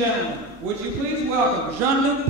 Gentlemen, would you please welcome Jean-Luc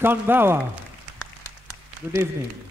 Konbawa. Good evening.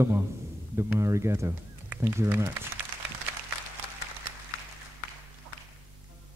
Domo, domo arigato. Thank you very much.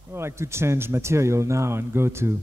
I would like to change material now and go to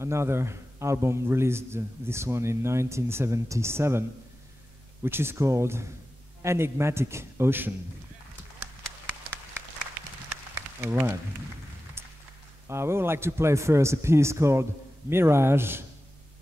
another album released, uh, this one in 1977, which is called Enigmatic Ocean. All right. Uh, we would like to play first a piece called Mirage,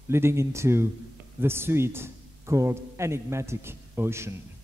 leading into the suite called Enigmatic Ocean.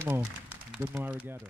Domo, Arigato,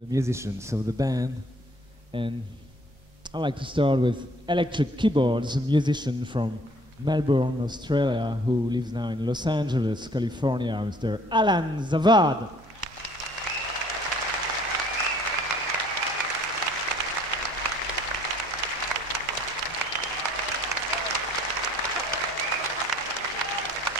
the musicians of the band. And I like to start with electric keyboards, a musician from Melbourne, Australia, who lives now in Los Angeles, California, Mr. Allan Zavod.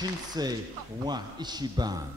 Shinsei wa Ishiban.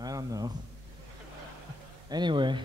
I don't know. Anyway,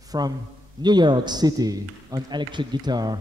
from New York City on electric guitar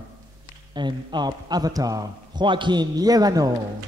and ARP Avatar, Joaquin Lievano.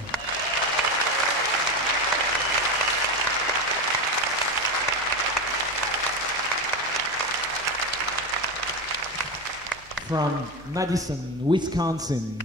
From Madison, Wisconsin,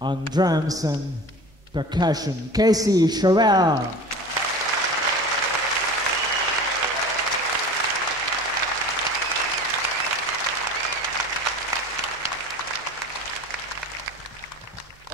on drums and percussion, Casey Scheurell.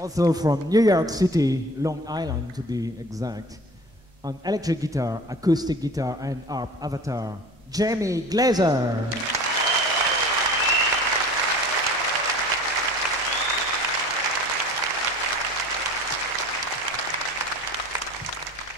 Also from New York City, Long Island to be exact, on electric guitar, acoustic guitar, and ARP Avatar, Jamie Glaser.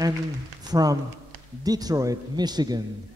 And from Detroit, Michigan,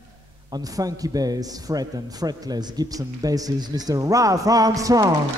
on funky bass, fret and fretless Gibson basses, Mr. Ralph Armstrong.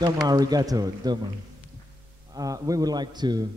Domo arigato, domo. Uh, we would like to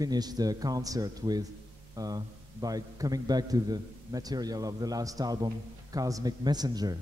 finish the concert with uh, by coming back to the material of the last album, Cosmic Messenger,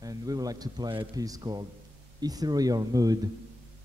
and we would like to play a piece called Ethereal Mood,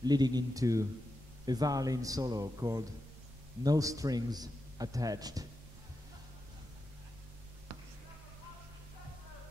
leading into a violin solo called No Strings Attached.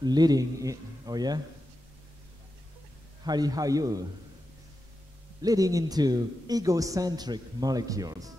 Leading in, oh yeah? Howdy, how leading into egocentric molecules.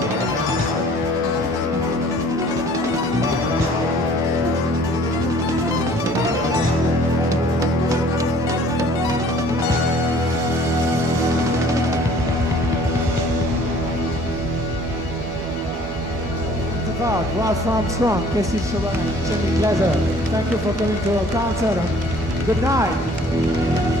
Cloud, Ralph Armstrong, Casey Chauvin, Jimmy Pleasure. Thank you for coming to our concert. Good night.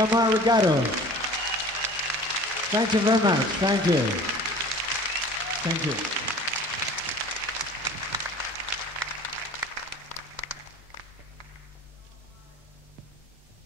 Domo arigato. Thank you very much. Thank you. Thank you.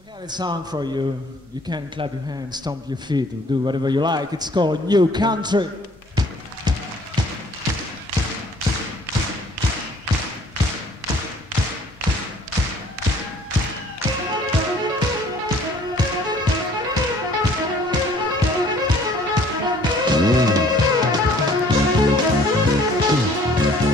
We have a song for you. You can clap your hands, stomp your feet, do whatever you like. It's called New Country.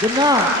Good night.